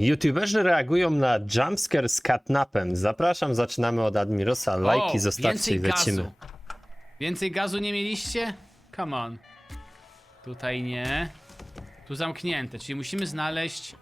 YouTuberzy reagują na jumpscare z catnapem. Zapraszam, zaczynamy od Admirosa. Lajki O, zostawcie i lecimy. Gazu. Więcej gazu nie mieliście? Come on. Tutaj nie. Tu zamknięte, czyli musimy znaleźć...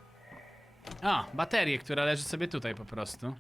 A, baterię, która leży sobie tutaj po prostu.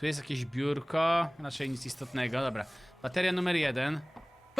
Tu jest jakieś biurko, raczej nic istotnego, dobra. Bateria numer jeden.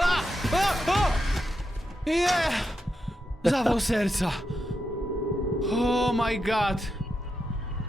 A! A! A! Nie! Zawał serca. Oh my god.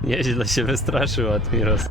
Nieźle się wystraszył Admiros.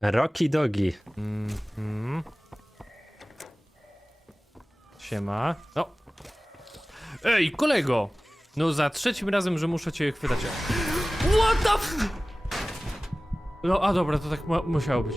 Rocky Dogi. Mhm. Siema. O! Ej, kolego! No za trzecim razem, że muszę cię chwytać. What the f... No, a dobra, to tak mu- musiało być.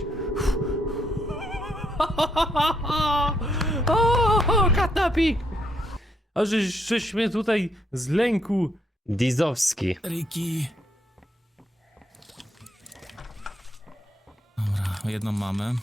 o, katapik! A żeś, żeś mnie tutaj z lęku... Dizowski. Riki. Dobra, jedną mamy.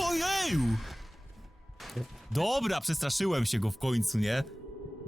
Ojeju! Dobra, przestraszyłem się go w końcu, nie?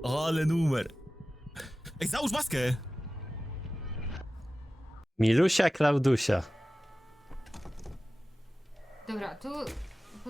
Ale numer. Ej, załóż maskę! Milusia Klaudusia. Dobra, tu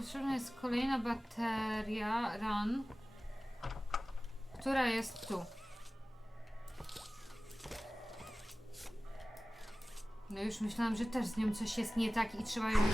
potrzebna jest kolejna bateria run, która jest tu. No już myślałam, że też z nią coś jest nie tak i trzeba ją...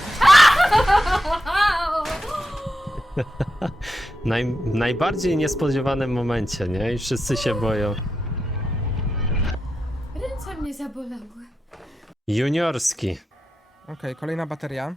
Naj, najbardziej niespodziewanym momencie, nie? I wszyscy się boją. Ręce mnie zabolały. Juniorski. Okej, kolejna bateria.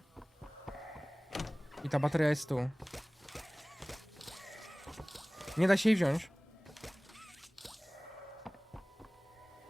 I ta bateria jest tu. Nie da się jej wziąć.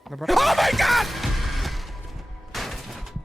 Dobra. Oh my god!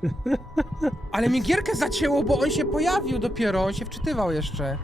Ale mi gierkę zacięło, bo on się pojawił dopiero, on się wczytywał jeszcze.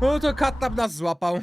No to Katnap nas złapał.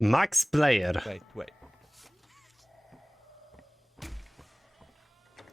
Max Player. Wait, wait.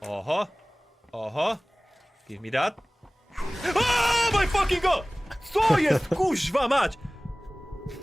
Oho. Oho. Give me that. Oh my fucking god! Co jest, kuźwa mać?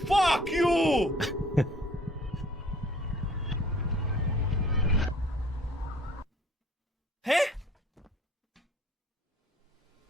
Fuck you! He?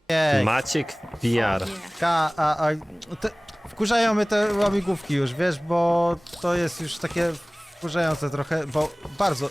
Ej, Maciek VR. ka, a, a, te, wkurzają mnie te łamigłówki już, wiesz, bo to jest już takie wkurzające trochę, bo bardzo,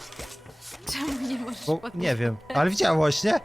Czemu nie możesz bo nie wiem, ale widziałoś, nie?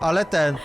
Ale ten...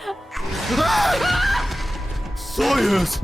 Co jest?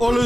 Ale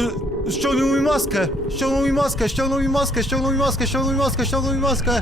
ściągnął mi maskę, ściągnął mi maskę, ściągnął mi maskę, ściągnął mi maskę, ściągnął mi maskę, ściągnął mi maskę.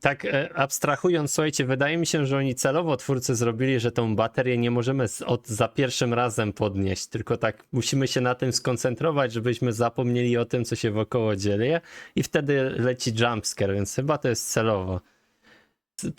Tak e, abstrahując, słuchajcie, wydaje mi się, że oni celowo twórcy zrobili, że tą baterię nie możemy z, od, za pierwszym razem podnieść, tylko tak musimy się na tym skoncentrować, żebyśmy zapomnieli o tym, co się wokoło dzieje i wtedy leci jumpscare, więc chyba to jest celowo.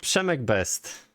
Przemek Best.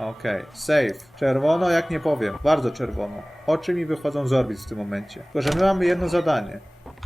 Okej, save. Czerwono, jak nie powiem. Bardzo czerwono. Oczy mi wychodzą z orbit w tym momencie. Tylko, że my mamy jedno zadanie.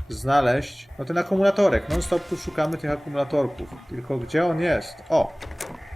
Znaleźć, no ten akumulatorek. Non stop tu szukamy tych akumulatorków. Tylko gdzie on jest? O!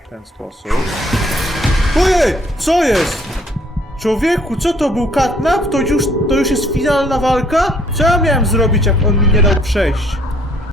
W ten sposób. Ojej! Co jest? Człowieku, co to był katnap? To już, to już jest finalna walka? Co ja miałem zrobić, jak on mi nie dał przejść?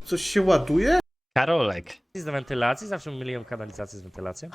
Coś się ładuje? Karolek. Z wentylacji, zawsze myliłem kanalizację z wentylacją.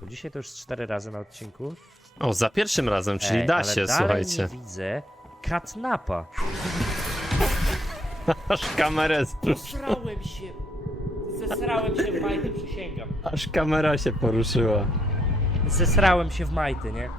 To dzisiaj to już cztery razy na odcinku. O, za pierwszym razem, czyli Ej, da ale się, dalej słuchajcie. nie widzę katnapa. Aż kamerę, Zesrałem się. Zesrałem się w majty, przysięgam. aż kamera się poruszyła. Zesrałem się w majty, nie?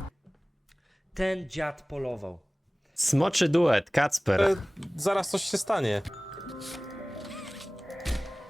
Ten dziad polował. Smoczy duet, Kacper. E, zaraz coś się stanie.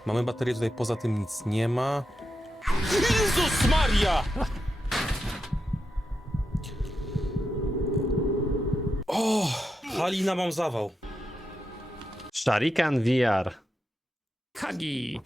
Mamy baterię, tutaj poza tym nic nie ma. Jezus Maria! O, Halina mam zawał. Sharikan VR. Hagi!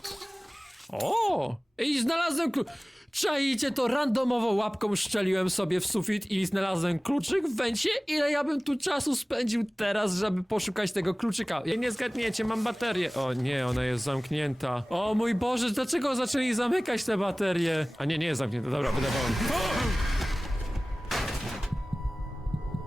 O! I znalazłem klucz. Czajcie to randomowo łapką szczeliłem sobie w sufit i znalazłem kluczyk w węcie. Ile ja bym tu czasu spędził teraz, żeby poszukać tego kluczyka? Ja nie zgadniecie, mam baterię. O nie, ona jest zamknięta. O mój Boże, dlaczego zaczęli zamykać te baterie? A nie, nie jest zamknięta, dobra, wydawałem.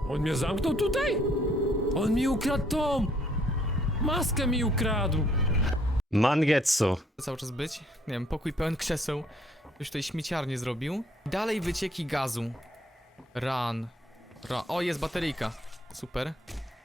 O! On mnie zamknął tutaj? On mi ukradł tą! Maskę mi ukradł! Mangetsu. cały czas być. Nie wiem, pokój pełen krzeseł. Już tutaj śmieciarnię zrobił. Dalej wycieki gazu. Run. O, jest bateryjka. Super.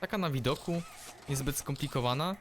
Taka na widoku. Niezbyt skomplikowana.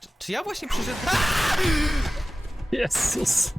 Czy, czy ja właśnie przyszedłem... Jezus.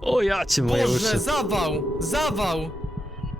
O ja cię moje Boże, uszy. zawał! Zawał!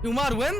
I umarłem?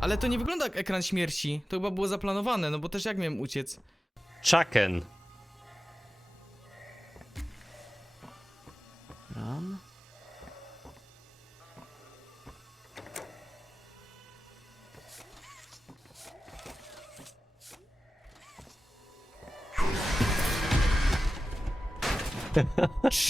Ale to nie wygląda jak ekran śmierci. To chyba było zaplanowane, no bo też jak miałem uciec? Chaken.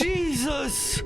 Jesus!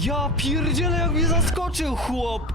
Ja pierdzielę, jak mnie zaskoczył chłop!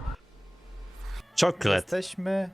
Czoklet. Jesteśmy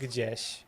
gdzieś.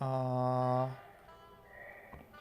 A...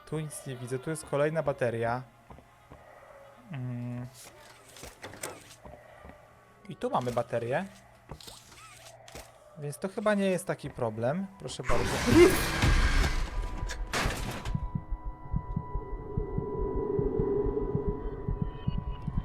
Tu nic nie widzę. Tu jest kolejna bateria. Mm. I tu mamy baterię. Więc to chyba nie jest taki problem. Proszę bardzo.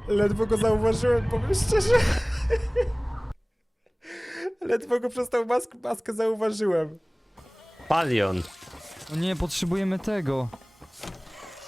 Ledwo go zauważyłem, powiem szczerze. Ledwo go przez tą mask maskę zauważyłem. Palion. O nie, potrzebujemy tego.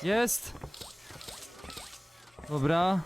Jest! Dobra.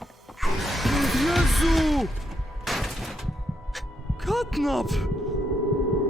Jezu! Katnap!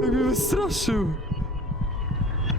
Jak mnie wystraszył!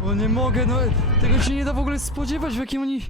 O nie mogę, no tego się nie da w ogóle spodziewać, w jakim oni...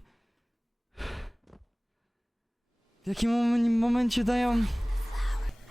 W jakim mom- momencie dają...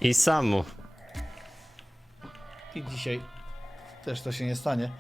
I Samu. I dzisiaj też to się nie stanie.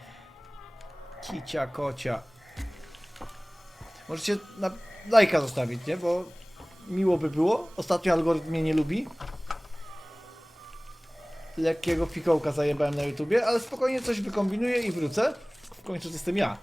Kicia, kocia. Możecie na lajka zostawić, nie? Bo miło by było. Ostatnio algorytm mnie nie lubi. Lekkiego fikołka zajebałem na YouTubie, ale spokojnie coś wykombinuję i wrócę. W końcu to jestem ja.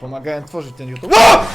Pomagałem tworzyć ten YouTube. A! A!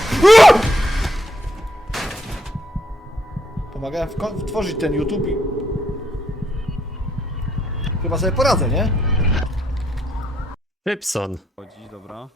Pomagałem tworzyć ten YouTube i... Chyba sobie poradzę, nie? Rybson. Chodzi, dobra.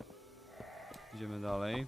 Idziemy dalej.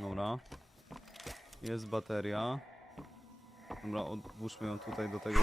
Dobra. Jest bateria. Dobra, odłóżmy ją tutaj do tego.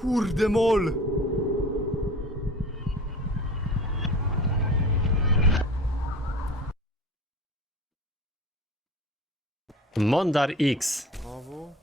Kurde mol! Mondar X. Znowu.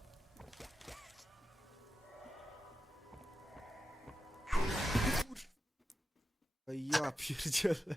Ja pierdzielę.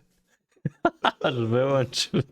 Aż wyłączył.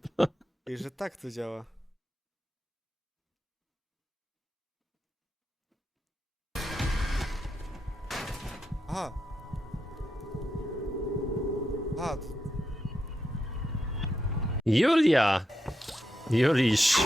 I że tak to działa. Aha. A, Julia. Julisz.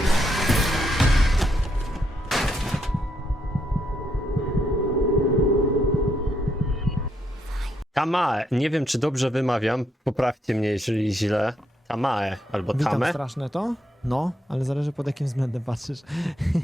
Tamae. Nie wiem, czy dobrze wymawiam. Poprawcie mnie, jeżeli źle. Tamae albo Tame. straszne to? No, ale zależy pod jakim względem patrzysz.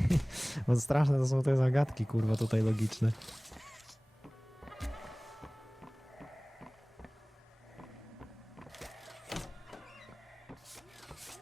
Bo straszne to są te zagadki, kurwa, tutaj logiczne.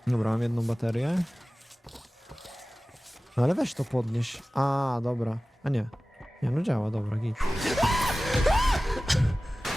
Dobra, mam jedną baterię. No ale weź to podnieś. A, dobra. A nie. Nie, no działa, dobra, git.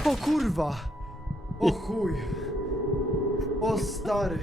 O kurwa! O chuj! O stary!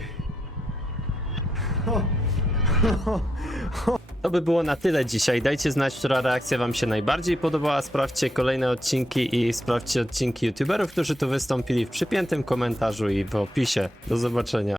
To by było na tyle dzisiaj. Dajcie znać, która reakcja wam się najbardziej podobała. Sprawdźcie kolejne odcinki i sprawdźcie odcinki youtuberów, którzy tu wystąpili w przypiętym komentarzu i w opisie. Do zobaczenia.